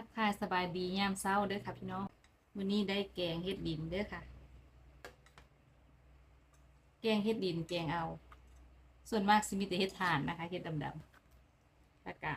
ทักทายสบายดียามเช้าเด้อค่ะพี่น้องมื้อนี้ได้แกงเฮ็ดดินเด้อค่ะ แกงเฮ็ดดินแกงเอา ส่วนมากสิมีแต่เฮ็ดถ่านนะคะเฮ็ดดำๆแล้วก็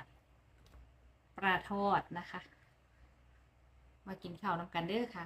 ปลาทอดนะคะ มากินข้าวน้ำกันเด้อค่ะ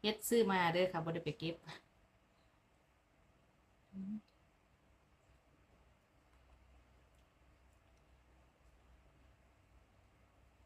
เฮ็ดซื้อมาเด้อค่ะบ่ได้ไปเก็บ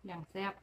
อย่างแซ่บ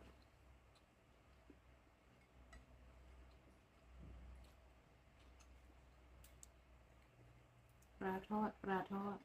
ปลาทอดปลาทอด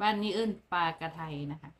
บ้านนี้เอิ้นปลากระไทยนะคะ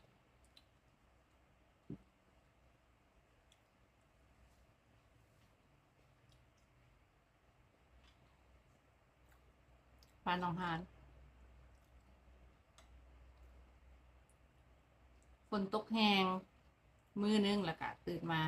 ปลาหนองหาน นตกแหงมือนึงแล้วก็ตื่นมา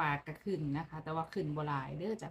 ปากก็ขึ้นนะคะ แต่ว่าขึ้นบหลายเด้อจ้ะ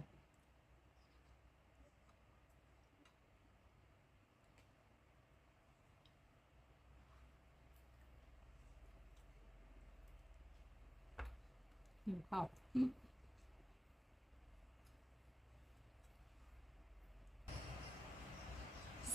หิวข้าว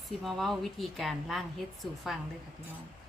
สิมาว่าวิธีการล่างเฮ็ดสู่ฟังด้วยค่ะพี่น้อง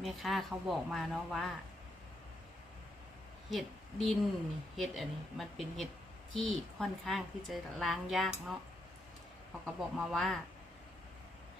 แม่ค้าเขาบอกมาเนาะว่า เห็ดดินเห็ดอันนี้ มันเป็นเห็ดที่ค่อนข้างที่จะล้างยากเนาะเขาก็บอกมาว่า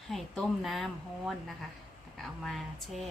ให้ต้มน้ำห้อนนะคะแล้วก็เอามาแช่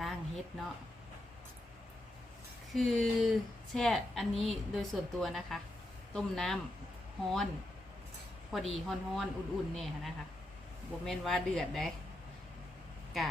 ล้างเห็ดเนาะคือแช่อันนี้โดยส่วนตัวนะคะ ต้มน้ำห้อน พอดีห้อนๆ อุ่นๆเนี่ยนะคะบ่แม่นว่าเดือดได้ กะ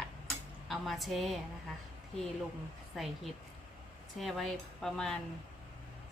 เอามาแช่นะคะเที่ลงใส่เห็ดแช่ไว้ประมาณ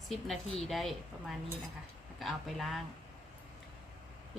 สิบนาทีได้ประมาณนี้นะคะ แล้วก็เอาไปล้าง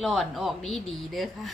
หล่อนออกดีดีเด้อค่ะ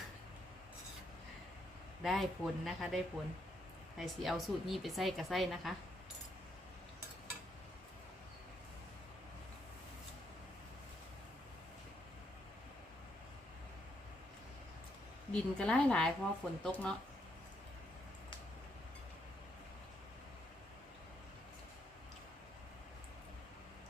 ได้ผลนะคะ ได้ผลใครสิเอาสูตรนี้ไปใส่กับใส่นะคะดินก็ไล่หลายเพราะฝนตกเนาะ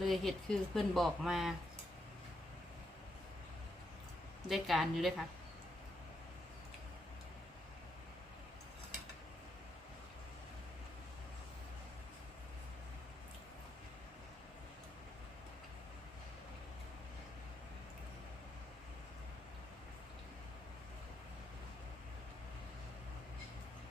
ก็เลยเห็ดคือเพื่อนบอกมา ได้การอยู่เลยค่ะ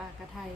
ลากระไทย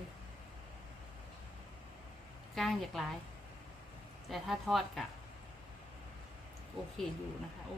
ก้างอยากหลาย แต่ถ้าทอดกะโอเคอยู่นะคะ โอ้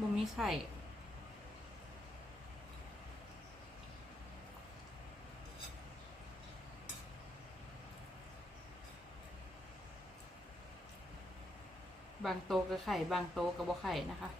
บ่มีไข่ บางโตวก็ไข่บางโตก็บ่ไข่นะคะ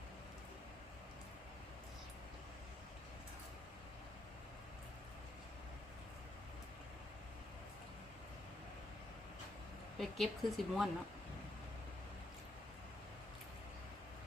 ไปเก็บคือสิม่วนเนาะ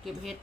เก็บเห็ด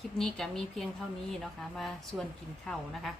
คลิปนี้ก็มีเพียงเท่านี้นะคะ มาชวนกินข้าวนะคะ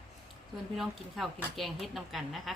ชวนพี่น้องกินข้าวกินแกงเฮ็ดนำกันนะคะ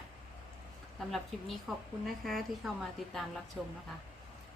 สำหรับคลิปนี้ขอบคุณนะคะที่เข้ามาติดตามรับชมนะคะ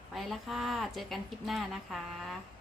ไปแล้วค่ะ เจอกันคลิปหน้านะคะ